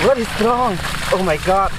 Very strong. Oh my god.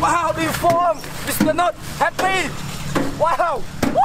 Wow, the form. Mr. Help me. Wow. Woo,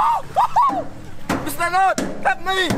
woo. Mr. Nut, help me.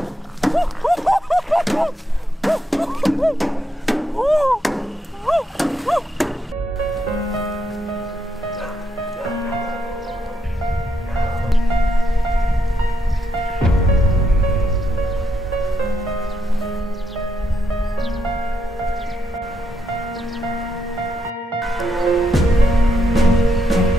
Woo, woo, woo.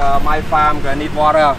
Uh, my farm gonna need water.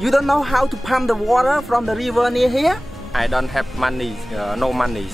You don't know how to pump the water from the river near here? I don't have money, uh, no money.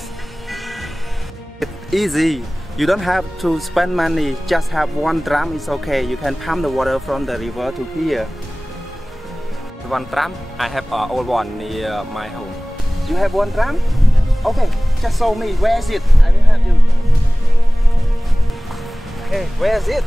It's easy. You don't have to spend money. Just have one drum. It's okay. You can pump the water from the river to here. One drum, I have uh, old one near my home. You have one drum? Okay. Just show me. Where is it? I will help you. Okay. Where is it?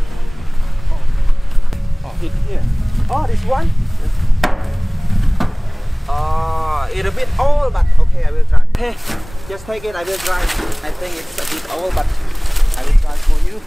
Oh, here. Oh, this one. Ah, oh, it's a bit old, but okay, I will try. Hey, just take it. I will try. I think it's a bit old, but I will try for you.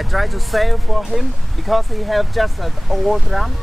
I try to save for him because he have just an old drum,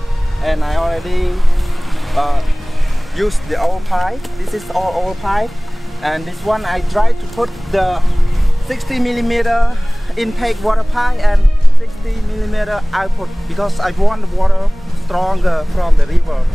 and I already uh, used the old pipe. This is all old pipe, and this one I try to put the 60 millimeter intake water pipe and 60 millimeter output because I want the water stronger from the river.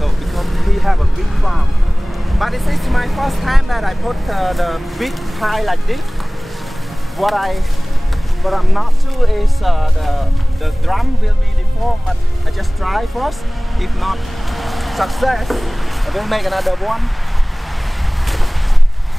So because he have a big farm, but this is my first time that I put uh, the big pipe like this what I what I'm not sure is uh, the the drum will be deformed but I just try first. If not success I will make another one.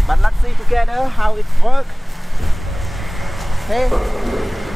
But let's see together how it works. Okay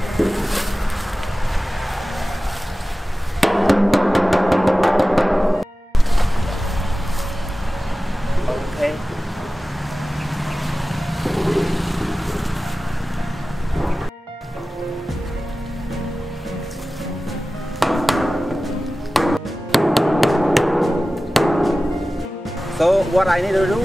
what I need to do,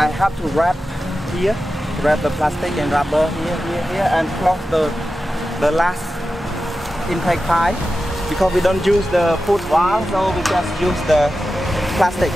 I have to wrap here, wrap the plastic and rubber here, here, here, and close the the last intake pipe because we don't use the foot valve, so we just use the plastic.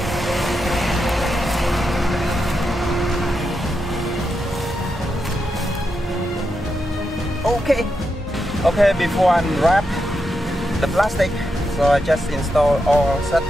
Okay. Okay, before I wrap the plastic, so I just install all set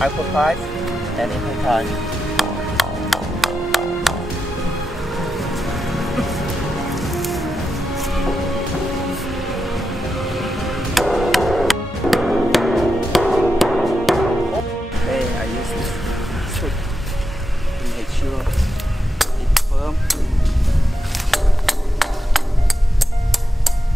output pipe and intake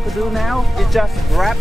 have to do now is just wrap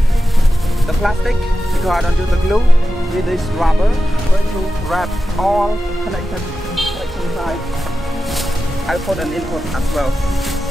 the plastic because I don't do the glue with this rubber. I'm going to wrap all connected connection sides. I put an input as well.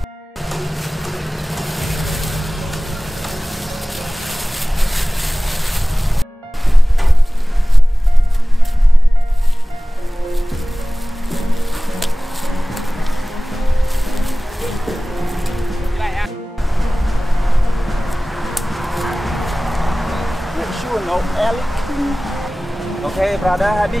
Brother, happy.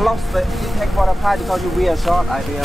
Close the intake water pipe because you wear short. I wear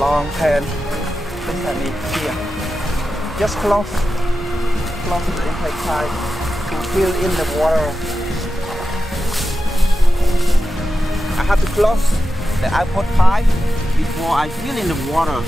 long pants. Look at me here. Just close, close the intake pipe to fill in the water. I have to close the output pipe before I fill in the water.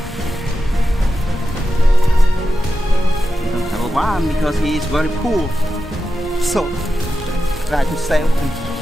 You don't have a one because he is very poor. So try to save him.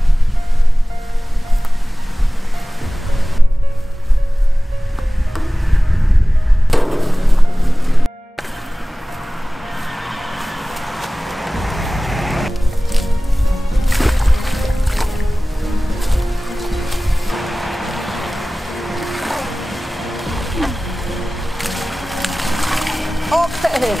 Okay.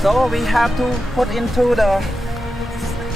So we have to put into the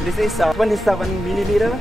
this is a 27 milliliter.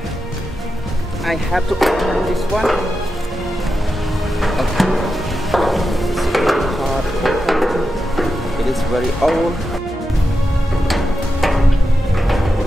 I have to open this one. Okay. It is very old.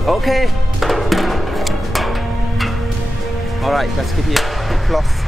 Okay. All right, let's keep it close.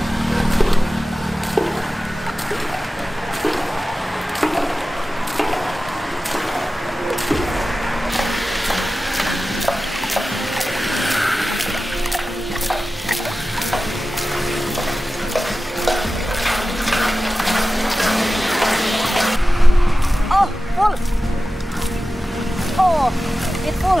It's full.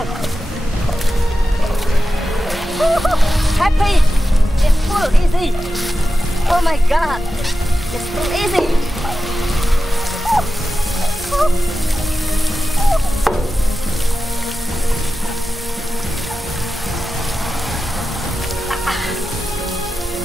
Happy. It's full, easy. Oh my god. It's full, easy.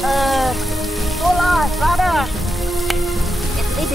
Uh, solar, brother. It's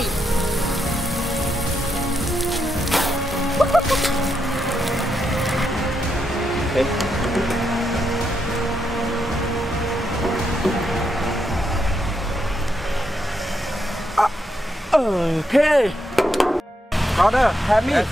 easy. Okay. Ah, Okay. Brother, help me.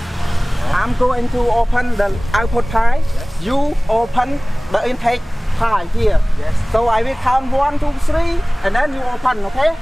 I'm going to open the output pipe. You open the intake pipe here. Yes. So I will count one, two, three, and then you open, okay?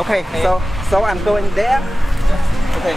Okay. Okay. So so I'm going there. Okay.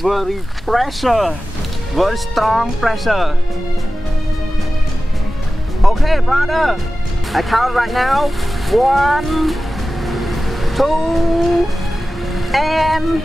Very pressure, very strong pressure. Okay, brother. I count right now. One, two, and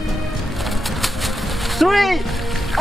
three.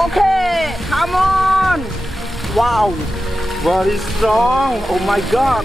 Okay, come on. Wow, very strong. Oh my god.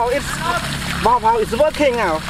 Wow, it's wow, wow, it's working now.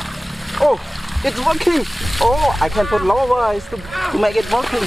Oh, it's working. Oh, I can put lower to, to make it working.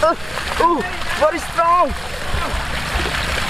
Uh, oh, very strong.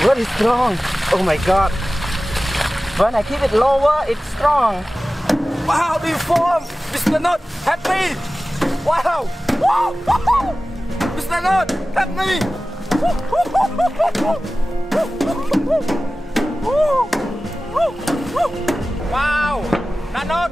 Very strong. Oh my god. When I keep it lower, it's strong. Wow, the form! Mr. Not happy! Wow! Wow! Wow! Mr. Not happy! Wow! Nanot!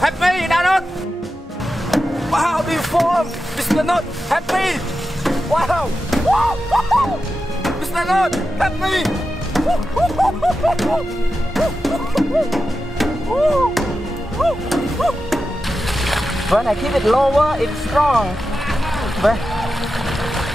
Happy, Nanot! Wow, the form! Mr. Not happy! Wow! Wow! Mr. Not happy! When I keep it lower, it's strong. When,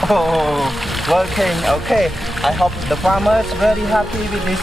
oh, working. Okay. I hope the farmers very happy with this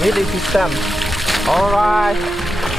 this system. All right.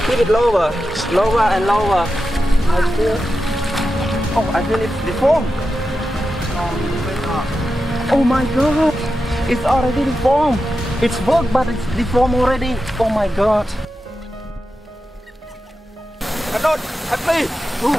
Keep it lower, lower and lower. I feel. Oh, I feel it's deformed. Oh my god, it's already deformed. It's work, but it's deformed already. Oh my god. I'm not happy. Wow.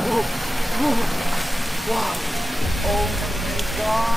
Oh my god.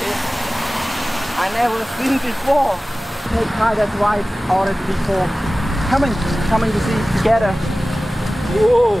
It, I never seen before. Take that's why it's already before. Coming, coming to see together. Whoa.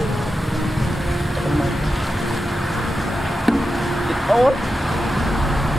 It's old.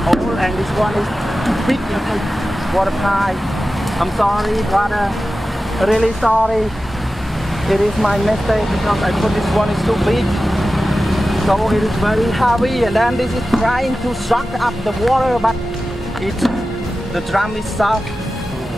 Old and this one is big like water pie. I'm sorry, brother. Really sorry. It is my mistake because I thought this one is too big. So it is very heavy and then this is trying to suck up the water but it the drum is soft.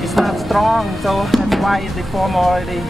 It's not strong so that's why it deformed already.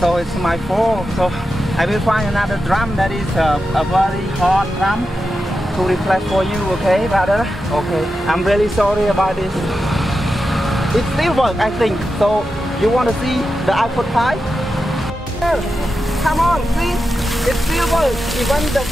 So it's my fault. So I will find another drum that is a, a very hard drum to replace for you, okay brother? Okay. I'm really sorry about this. It still works I think. So you want to see the iPod pie? Come on, see? It still works. Even the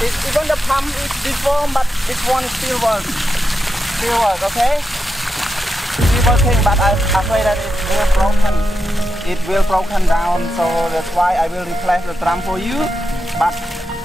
it, even the pump is deformed, but this one still works. Still works, okay? Working, but I'm afraid that it will broken. It will broken down, so that's why I will replace the drum for you. But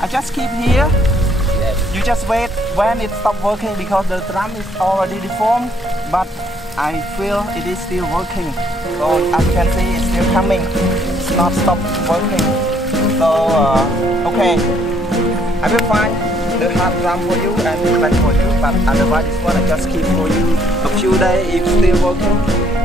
I just keep here. You just wait when it stop working because the drum is already deformed, but I feel it is still working. So as you can see, it's still coming. It's not stop working. So uh, okay, I will find the hard drum for you and replace for you. But otherwise, this one I just keep for you a few days. If still working,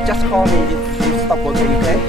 just call me if it stop working. Okay?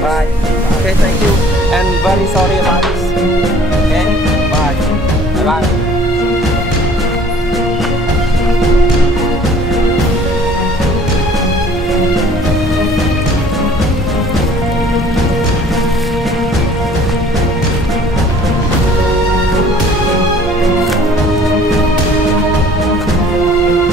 Bye. Okay, thank you. And very sorry about this. Okay? Bye. Bye. Bye.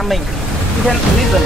Coming. You can listen.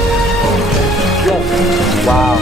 Yes. Wow.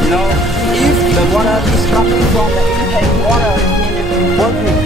You know, if the water is dropping from the intake water, it it's working.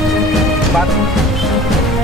But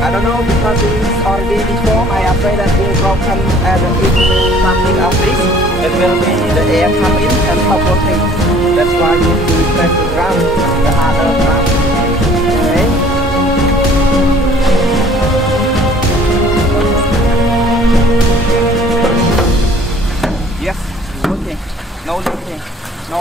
I don't know because it is already deformed. I afraid that it will broken and if something of this, it will be the air come in and stop working. That's why you need to the drum, the other drum.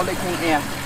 Yes, it's working. No